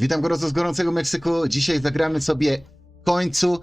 Witam gorąco z gorącego Meksyku. Dzisiaj zagramy sobie w końcu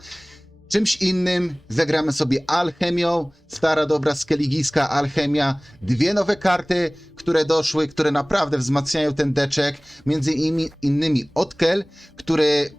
czymś innym. Zagramy sobie alchemią. Stara, dobra, skeligijska alchemia. Dwie nowe karty, które doszły, które naprawdę wzmacniają ten deczek. Między innymi, innymi Otkel, który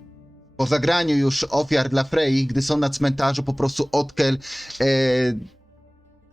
po zagraniu już ofiar dla Frey, gdy są na cmentarzu, po prostu Otkel e,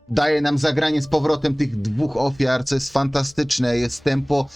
daje nam zagranie z powrotem tych dwóch ofiar, co jest fantastyczne. Jest tempo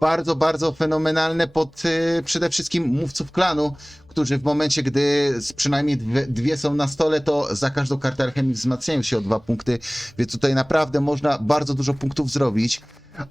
bardzo, bardzo fenomenalne pod y, przede wszystkim mówców klanu, którzy w momencie, gdy przynajmniej dwie, dwie są na stole, to za każdą kartę alchemii wzmacniają się o dwa punkty, więc tutaj naprawdę można bardzo dużo punktów zrobić.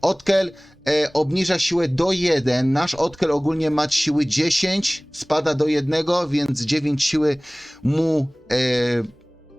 Otkel e, obniża siłę do 1. Nasz Otkel ogólnie ma siły 10, spada do 1, więc 9 siły mu e,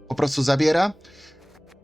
po prostu zabiera.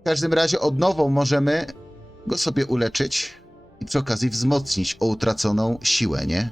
W każdym razie od nowo możemy go sobie uleczyć przy okazji wzmocnić o utraconą siłę, nie?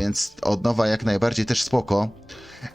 Więc od nowa jak najbardziej też spoko.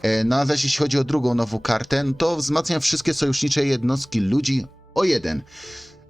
E, No a zaś jeśli chodzi o drugą nową kartę, no to wzmacnia wszystkie sojusznicze jednostki ludzi o jeden.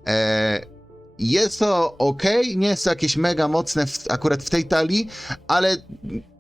E, Jest to ok, nie jest to jakieś mega mocne w, akurat w tej talii, ale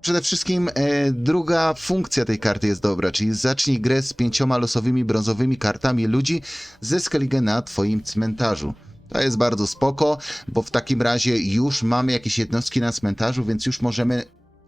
przede wszystkim e, druga funkcja tej karty jest dobra, czyli zacznij grę z pięcioma losowymi brązowymi kartami ludzi ze Skellige na twoim cmentarzu. To jest bardzo spoko, bo w takim razie już mamy jakieś jednostki na cmentarzu, więc już możemy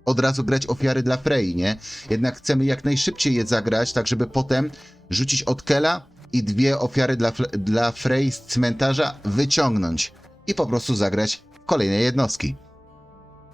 od razu grać ofiary dla Frey, nie? Jednak chcemy jak najszybciej je zagrać, tak żeby potem rzucić od Kela i dwie ofiary dla, dla Frey z cmentarza wyciągnąć i po prostu zagrać kolejne jednostki.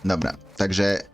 Dobra, także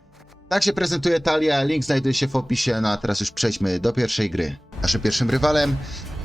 tak się prezentuje talia, link znajduje się w opisie, no a teraz już przejdźmy do pierwszej gry. Naszym pierwszym rywalem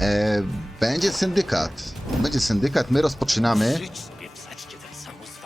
e, będzie syndykat. Będzie syndykat, my rozpoczynamy.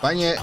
Fajnie,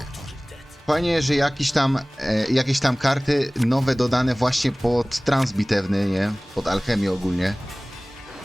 fajnie że jakieś tam, e, jakieś tam karty nowe dodane właśnie pod transbitewny, nie? Pod alchemię ogólnie.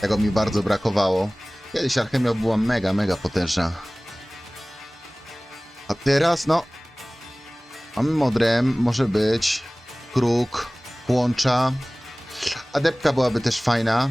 Tego mi bardzo brakowało. Kiedyś alchemia była mega, mega potężna. A teraz, no... Mamy modrem, może być kruk, kłącza. Adepka byłaby też fajna.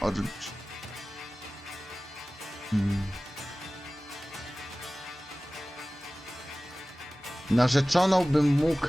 Od... Hmm. Narzeczoną bym mógł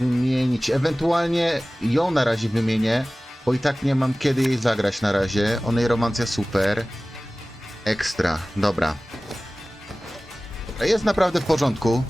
wymienić. Ewentualnie ją na razie wymienię, bo i tak nie mam kiedy jej zagrać na razie. Onej romancja super. Ekstra, dobra. Jest naprawdę w porządku.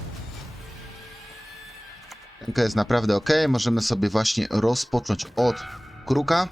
Ręka jest naprawdę ok. Możemy sobie właśnie rozpocząć od kruka.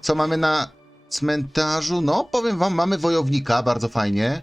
Co mamy na cmentarzu? No, powiem wam, mamy wojownika, bardzo fajnie.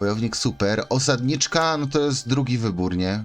Wojownik super. Osadniczka, no to jest drugi wybór, nie?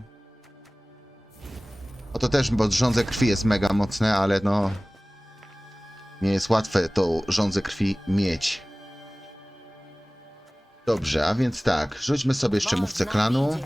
O to też, bo rządze krwi jest mega mocne, ale no... Nie jest łatwe tą rządzę krwi mieć. Dobrze, a więc tak, rzućmy sobie jeszcze mówcę klanu.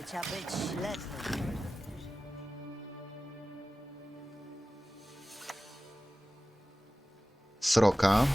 Sroka.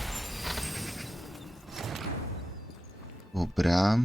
Dobra.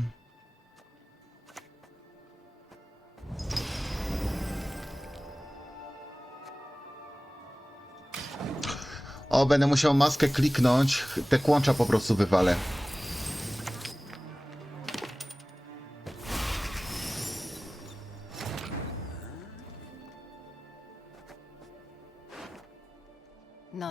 O, będę musiał maskę kliknąć. Te kłącza po prostu wywalę.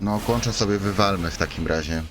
No, kłącze sobie wywalmy w takim razie.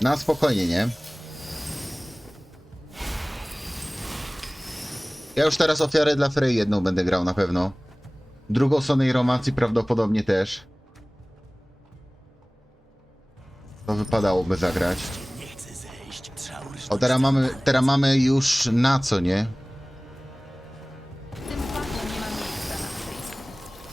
Na spokojnie, nie? Ja już teraz ofiarę dla Frey jedną będę grał na pewno. Drugą Sonej Romancji prawdopodobnie też. To wypadałoby zagrać. O, teraz mamy, teraz mamy już na co, nie?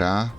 Dobra.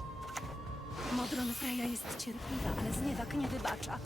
Modron Freya jest cierpliwa, ale zniewak nie wybacza.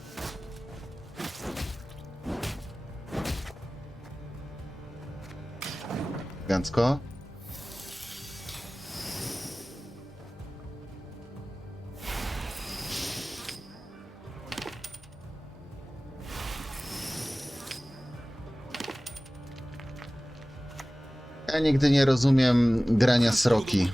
Ja nigdy nie rozumiem grania sroki.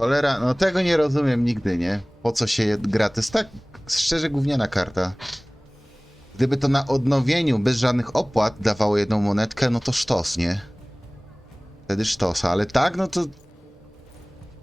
Cholera, no tego nie rozumiem nigdy, nie? Po co się gra? To jest tak szczerze gówniana karta. Gdyby to na odnowieniu bez żadnych opłat dawało jedną monetkę, no to sztos, nie? Wtedy sztos, ale tak, no to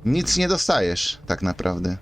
nic nie dostajesz tak naprawdę.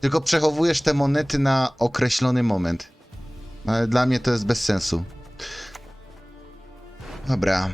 Tylko przechowujesz te monety na określony moment. Ale dla mnie to jest bez sensu. Dobra.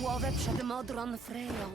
Głowę przed Modron Freją.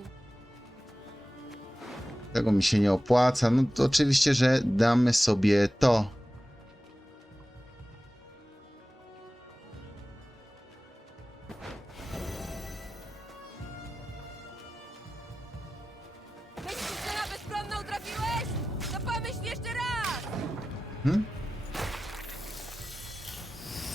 Tego mi się nie opłaca. No to oczywiście, że damy sobie to.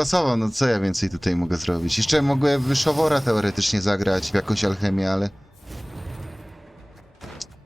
Pasował, no co ja więcej tutaj mogę zrobić? Jeszcze mogłem wyszowora teoretycznie zagrać w jakąś alchemię, ale...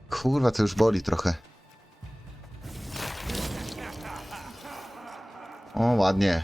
Kurwa, to już boli trochę. O, ładnie.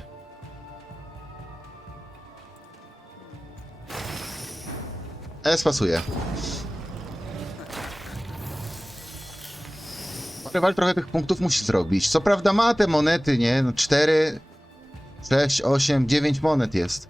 S pasuje. Rywal trochę tych punktów musi zrobić. Co prawda ma te monety, nie? No 4, 6, 8, 9 monet jest.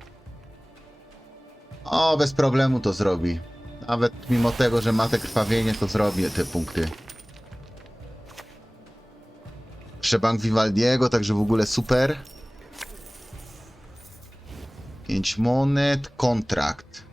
O, bez problemu to zrobi. Nawet mimo tego, że ma te krwawienie, to zrobi te punkty. Jeszcze bank Vivaldiego, także w ogóle super. 5 monet, kontrakt.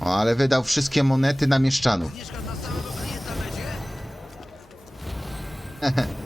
O, ale wydał wszystkie monety na mieszczanów.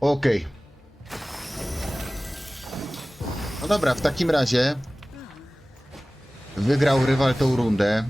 Okej. No dobra, w takim razie wygrał rywal tą rundę.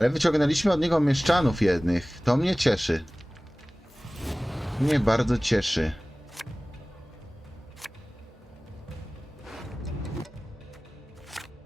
Ale wyciągnęliśmy od niego mieszczanów jednych. To mnie cieszy. Mnie bardzo cieszy.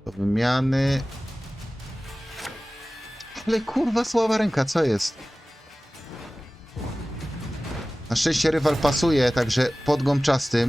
Do wymiany. Ale kurwa słaba ręka, co jest? Na szczęście rywal pasuje, także pod wzrok.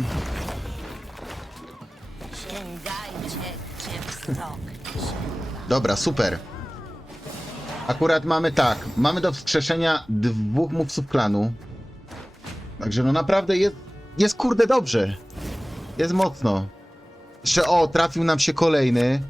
Dobra, super. Akurat mamy tak, mamy do wskrzeszenia dwóch mówców klanu. Także no naprawdę jest, jest kurde dobrze. Jest mocno. Jeszcze o, trafił nam się kolejny.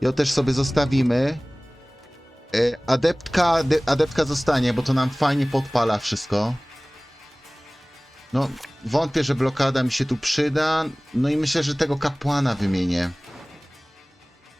Ją też sobie zostawimy. E, Adeptka, de, adeptka zostanie, bo to nam fajnie podpala wszystko. No, wątpię, że blokada mi się tu przyda. No i myślę, że tego kapłana wymienię.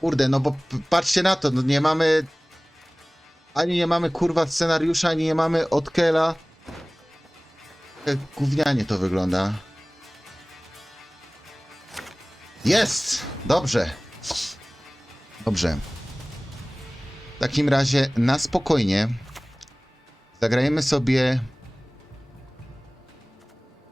Kurde, no bo patrzcie na to, no nie mamy... Ani nie mamy kurwa scenariusza, ani nie mamy od Kela. Jak gównianie to wygląda. Jest! Dobrze. Dobrze. W takim razie na spokojnie zagrajemy sobie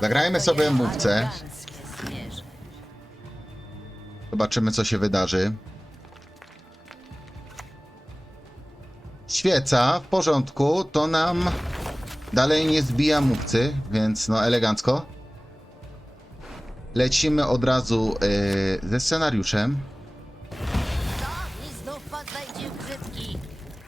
Zagrajmy sobie mówcę. Zobaczymy, co się wydarzy. Świeca, w porządku, to nam dalej nie zbija mówcy, więc no elegancko. Lecimy od razu yy, ze scenariuszem.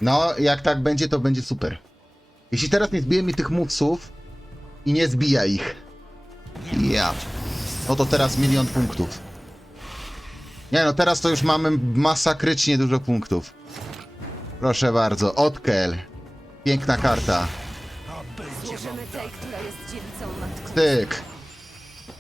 No, jak tak będzie, to będzie super. Jeśli teraz nie zbije mi tych mówców i nie zbija ich. Ja. No to teraz milion punktów. Nie no, teraz to już mamy masakrycznie dużo punktów. Proszę bardzo, Otkel. Piękna karta. Styk.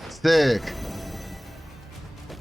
Styk.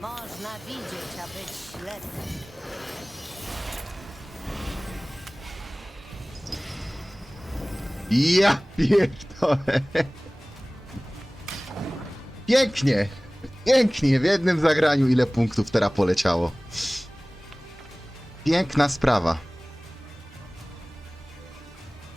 Można widzieć, a być ślepym. Ja pierdolę. Pięknie. Pięknie. W jednym zagraniu ile punktów teraz poleciało. Piękna sprawa.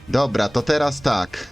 Dobra, to teraz tak.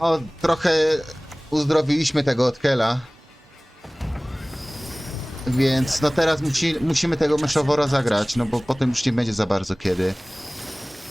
O, trochę uzdrowiliśmy tego Otkela. Więc no teraz musi, musimy tego myszowora zagrać, no bo potem już nie będzie za bardzo kiedy.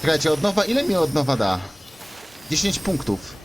Czekajcie, od nowa, ile mi od nowa da? 10 punktów.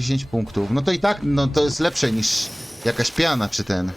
10 punktów. No to i tak, no to jest lepsze niż jakaś piana czy ten.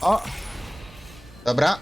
O! Dobra.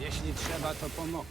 Jeśli trzeba, to pomogę.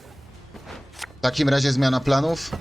W takim razie zmiana planów.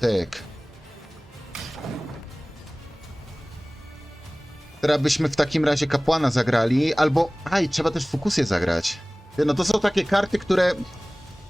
Tyk. Teraz byśmy w takim razie kapłana zagrali, albo... Aj, trzeba też fokusję zagrać. No to są takie karty, które...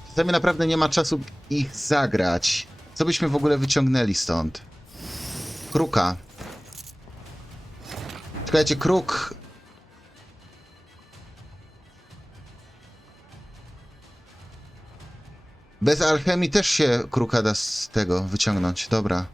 Czasami naprawdę nie ma czasu ich zagrać. Co byśmy w ogóle wyciągnęli stąd? Kruka. Czekajcie, kruk... Bez alchemii też się kruka da z tego wyciągnąć. Dobra.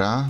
Dobra.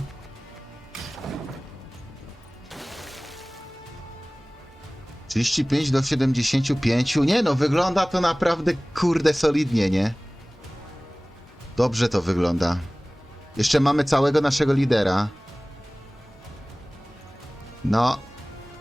Trzydzieści pięć do 75. Nie no, wygląda to naprawdę kurde solidnie, nie? Dobrze to wygląda. Jeszcze mamy całego naszego lidera. No,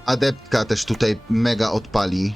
adeptka też tutaj mega odpali.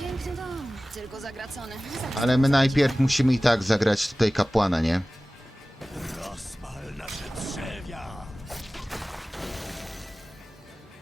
Piękny dom, tylko zagracony. Ale my najpierw musimy i tak zagrać tutaj kapłana, nie?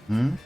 Hmm?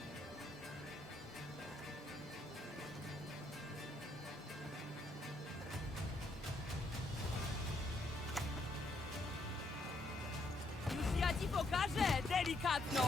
Już ja ci pokażę delikatną!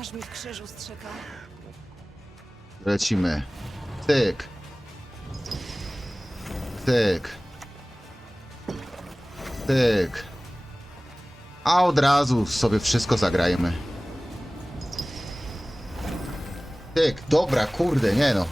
Aż mi w krzyżu strzyka. Lecimy. Tyk. Tyk. Tyk. A od razu sobie wszystko zagrajmy. Tyk, dobra, kurde, nie no.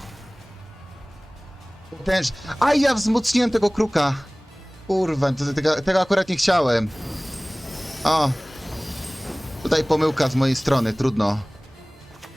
Potęż... A ja wzmocniłem tego kruka. Kurwa, tego, tego akurat nie chciałem. O. Tutaj pomyłka z mojej strony, trudno.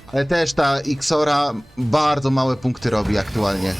Ale też ta Xora bardzo małe punkty robi aktualnie.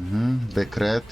Mhm, dekret.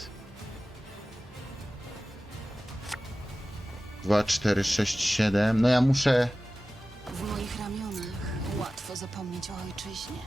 2, 4, 6, 7. No ja muszę... W moich ramionach łatwo zapomnieć o ojczyźnie.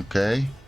Okej. No,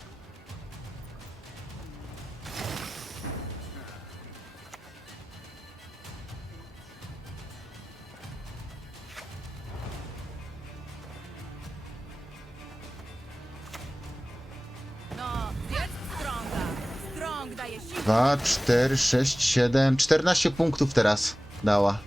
2, 4, 6, 7, 14 punktów teraz dała.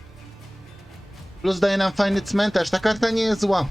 Plus daje nam fajny cmentarz. Ta karta nie jest zła.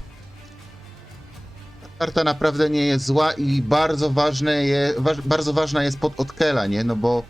Ta karta naprawdę nie jest zła i bardzo ważne je, bardzo ważna jest pod Otkela, nie? No bo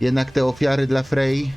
jednak te ofiary dla Frey.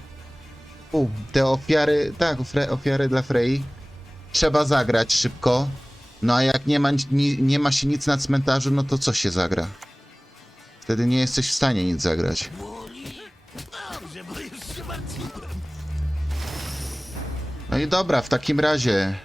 U, te ofiary, tak, ofiary dla Frey. Trzeba zagrać szybko. No a jak nie ma, ni, nie ma się nic na cmentarzu, no to co się zagra? Wtedy nie jesteś w stanie nic zagrać. No i dobra, w takim razie.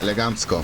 Elegancko.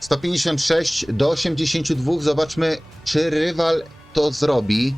156 do 82. Zobaczmy, czy rywal to zrobi.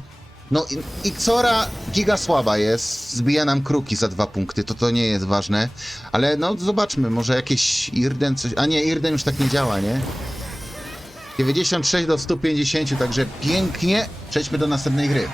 No, i- Ixora giga słaba jest. Zbija nam kruki za dwa punkty, to to nie jest ważne. Ale no, zobaczmy, może jakieś Irden coś... A nie, Irden już tak nie działa, nie? 96 do 150, także pięknie. Przejdźmy do następnej gry.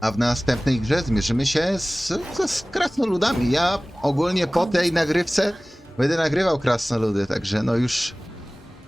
A w następnej grze zmierzymy się z, z, z krasnoludami. Ja ogólnie po tej nagrywce będę nagrywał krasnoludy, także no już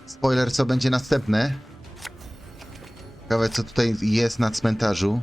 spoiler co będzie następne. Ciekawe co tutaj jest na cmentarzu.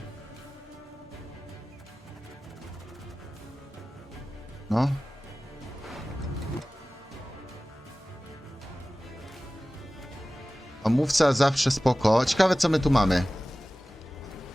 Mówca zawsze spoko. Ciekawe, co my tu mamy.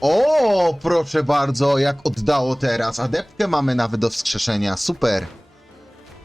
O, proszę bardzo, jak oddało teraz. Adeptkę mamy nawet do wskrzeszenia. Super.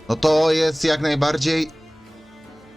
No to jest jak najbardziej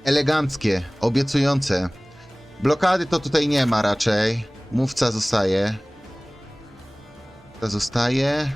eleganckie, obiecujące. Blokady to tutaj nie ma raczej. Mówca zostaje. To zostaje.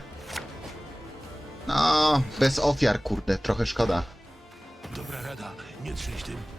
No, bez ofiar, kurde, trochę szkoda. Dobra rada, nie trzęś tym.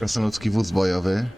Krasnoludzki wóz bojowy.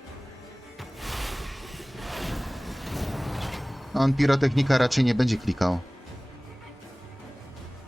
On pirotechnika raczej nie będzie klikał.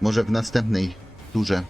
Może w następnej turze.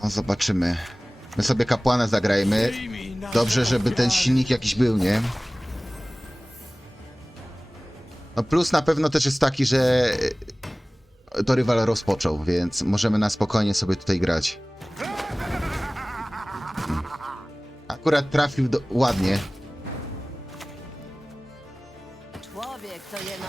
O, zobaczymy. My sobie kapłana zagrajmy. Dobrze, żeby ten silnik jakiś był, nie? No plus na pewno też jest taki, że to rywal rozpoczął, więc możemy na spokojnie sobie tutaj grać. Akurat trafił do, ładnie. Człowiek to jeno.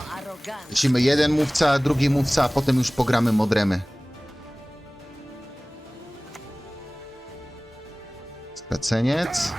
Lecimy jeden mówca, drugi mówca, a potem już pogramy modremy. Straceniec.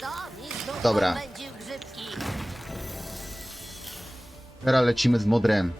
To mi znów Dobra. popędził grzybki. Teraz lecimy z modrem.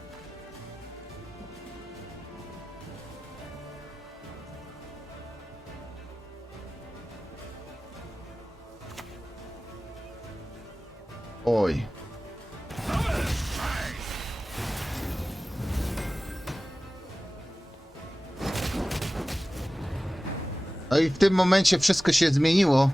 I w tym momencie wszystko się zmieniło.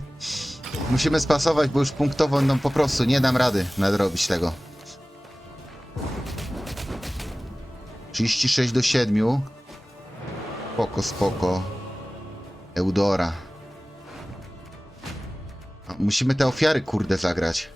Musimy spasować, bo już punktowo no po prostu nie dam rady nadrobić tego. 36 do 7. Spoko, spoko. Eudora. Musimy te ofiary, kurde, zagrać.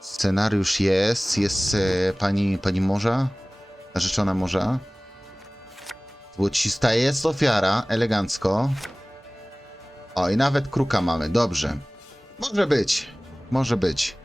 Scenariusz jest. Jest e, pani, pani Morza. Narzeczona Morza. Złocista jest ofiara. Elegancko. O, i nawet kruka mamy. Dobrze. Może być. Może być.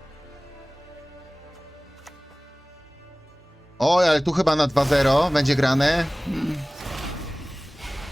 Oj, ale tu chyba na 2-0 będzie grane.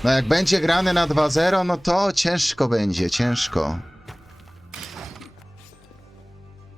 No jak będzie grane na 2-0, no to ciężko będzie, ciężko.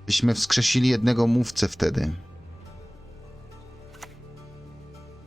Byśmy wskrzesili jednego mówcę wtedy.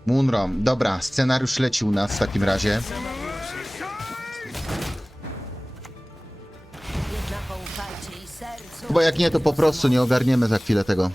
Munro, dobra, scenariusz leci u nas w takim razie. Bo jak nie, to po prostu nie ogarniemy za chwilę tego.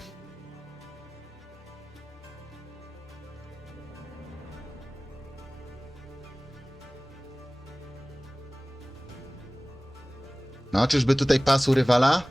No, czyżby tutaj pasu rywala?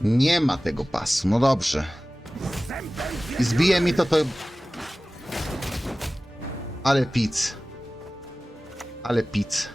Nie ma tego pasu, no dobrze. Zbije mi to to... Ale pic. Ale pic.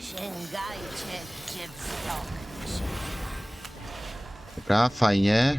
Sięgajcie, gdzie. Dobra, fajnie.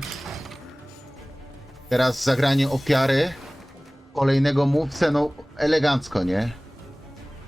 Teraz zagranie ofiary kolejnego mówcę, no elegancko, nie?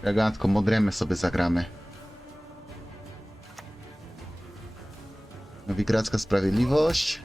Elegancko, modremy sobie zagramy. Nowigradzka Sprawiedliwość.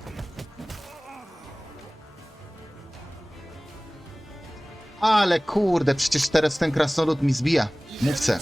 Ale kurde, przecież teraz ten krasnolud mi zbija. Mówcę,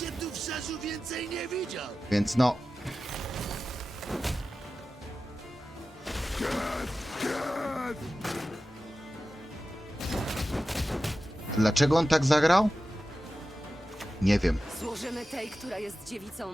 więc no. Dlaczego on tak zagrał? Nie wiem.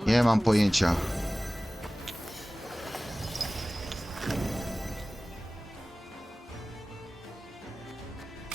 Nie mam pojęcia.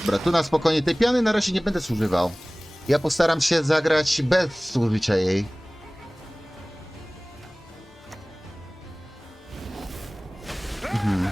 Dobra, tu na spokojnie. Tej piany na razie nie będę zużywał. Ja postaram się zagrać bez użycia jej. Mhm.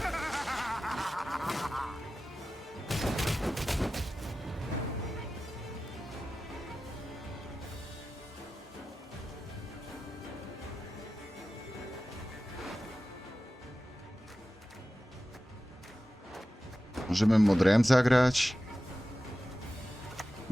Możemy modrem zagrać.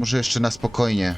Może jeszcze na spokojnie.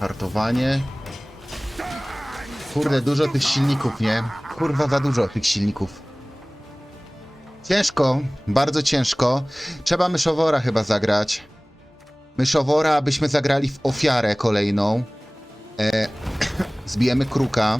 Hartowanie. Kurde, dużo tych silników, nie? Kurwa, za dużo tych silników. Ciężko, bardzo ciężko. Trzeba myszowora chyba zagrać. Myszowora, abyśmy zagrali w ofiarę kolejną. E, zbijemy kruka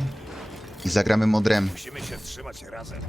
i zagramy modrem. Musimy się trzymać razem.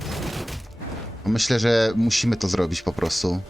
Myślę, że musimy to zrobić po prostu.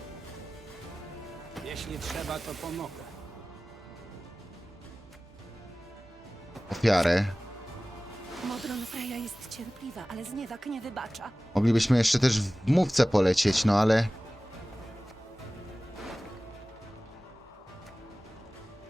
Jeśli trzeba, to pomogę. Ofiarę. Modron Freya jest cierpliwa, ale zniewak nie wybacza. Moglibyśmy jeszcze też w mówce polecieć, no ale...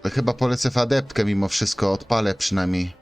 Chyba polecę w adeptkę mimo wszystko, odpalę przynajmniej.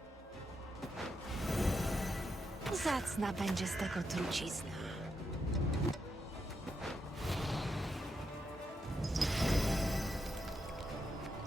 Zacna będzie z tego trucizna.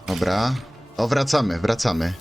Dobra. O, wracamy, wracamy.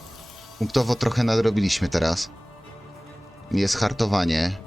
Punktowo trochę nadrobiliśmy teraz. Jest hartowanie.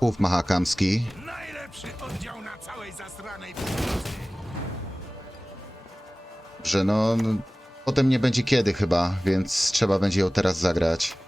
Chłów mahakamski. Najlepszy oddział na całej zasranej Że no. Potem nie będzie kiedy chyba, więc trzeba będzie ją teraz zagrać.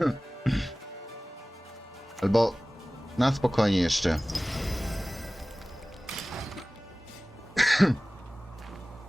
Albo na spokojnie jeszcze.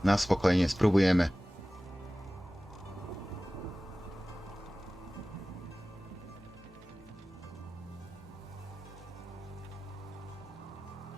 Na spokojnie, spróbujemy.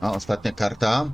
A ostatnia karta.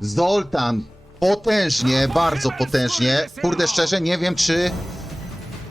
Zoltan. Potężnie, bardzo potężnie. Kurde, szczerze, nie wiem czy.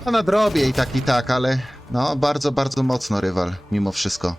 No nadrobię i tak i tak, ale. No, bardzo, bardzo mocno rywal, mimo wszystko.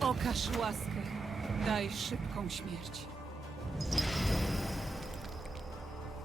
Okaż łaskę. Daj szybką śmierć.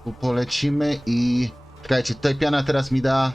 Tu polecimy i... Czekajcie, tutaj piana teraz mi da...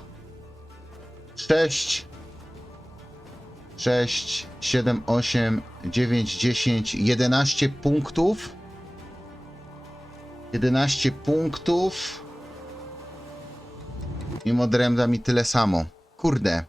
6... 6, 7, 8, 9, 10, 11 punktów. 11 punktów. I Modrem da mi tyle samo. Kurde.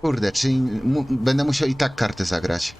Kurde, czyli mu będę musiał i tak karty zagrać.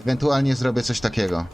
Ewentualnie zrobię coś takiego.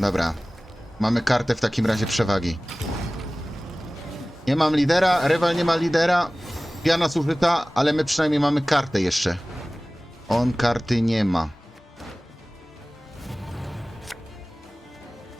Dobra. Mamy kartę w takim razie przewagi. Nie mam lidera, rywal nie ma lidera. Piana zużyta, ale my przynajmniej mamy kartę jeszcze. On karty nie ma.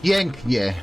Pięknie.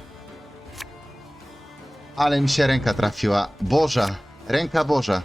Ale mi się ręka trafiła. Boża. Ręka Boża.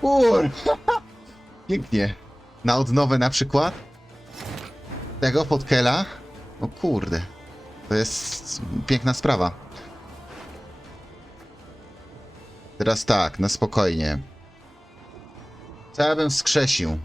Kur. Pięknie. Na odnowę na przykład. Tego podkela. O kurde. To jest piękna sprawa. Teraz tak, na spokojnie. Co ja bym wskrzesił?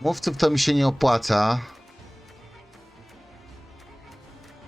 Mówców to mi się nie opłaca.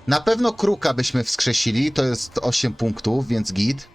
Na pewno kruka byśmy wskrzesili, to jest 8 punktów, więc git.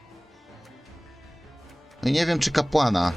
No i nie wiem, czy kapłana.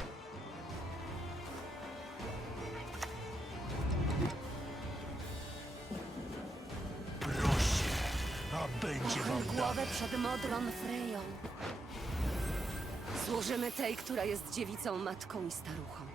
Która jest dziewicą, matką i staruchą.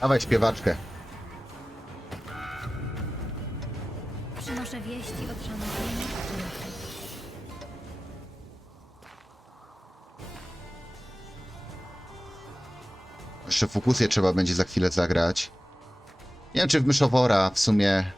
Dawaj śpiewaczkę. Przynoszę wieści od szanownej Jeszcze fokusję trzeba będzie za chwilę zagrać. Nie wiem, czy w myszowora w sumie.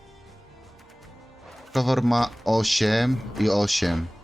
Myszowor ma 8 i 8.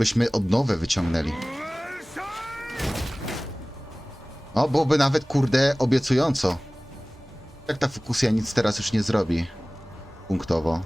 Byśmy odnowę wyciągnęli. O, byłoby nawet, kurde, obiecująco. Jak ta fokusja nic teraz już nie zrobi. Punktowo.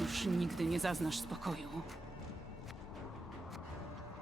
Już nigdy nie zaznasz spokoju.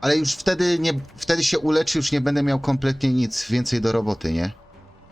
Ale już wtedy, nie, wtedy się uleczy, już nie będę miał kompletnie nic więcej do roboty, nie?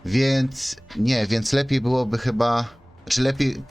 Więc nie, więc lepiej byłoby chyba. Czy lepiej.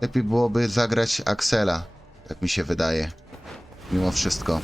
Lepiej byłoby zagrać Axela, jak mi się wydaje. Mimo wszystko.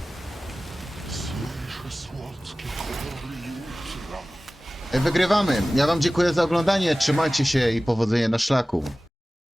Wygrywamy. Ja wam dziękuję za oglądanie. Trzymajcie się i powodzenia na szlaku.